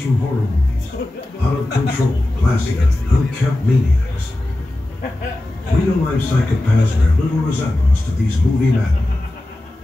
from horror movies. Out of control, classy, unkempt maniacs. Real-life psychopaths bear little resemblance to these movie madmen.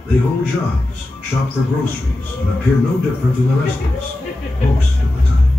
They hold jobs, shop for groceries, and appear no different than the rest of us, most of the time.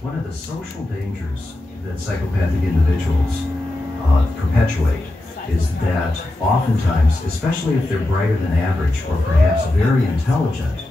One of the social dangers that psychopathic individuals uh, perpetuate is that oftentimes, especially if they're brighter than average or perhaps very intelligent,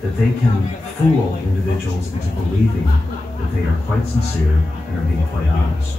that they can fool individuals into believing that they are quite sincere and are being quite honest.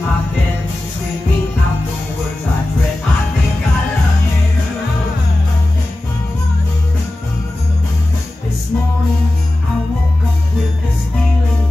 My bed, screaming out the words I dread. I think I love you. This morning I woke up with this feeling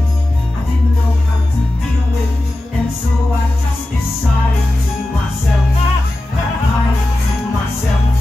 I didn't know how to deal with, and so I just decided to myself, I to myself,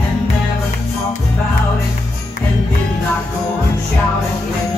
and never talk about it, and did not go and shout it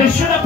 You should have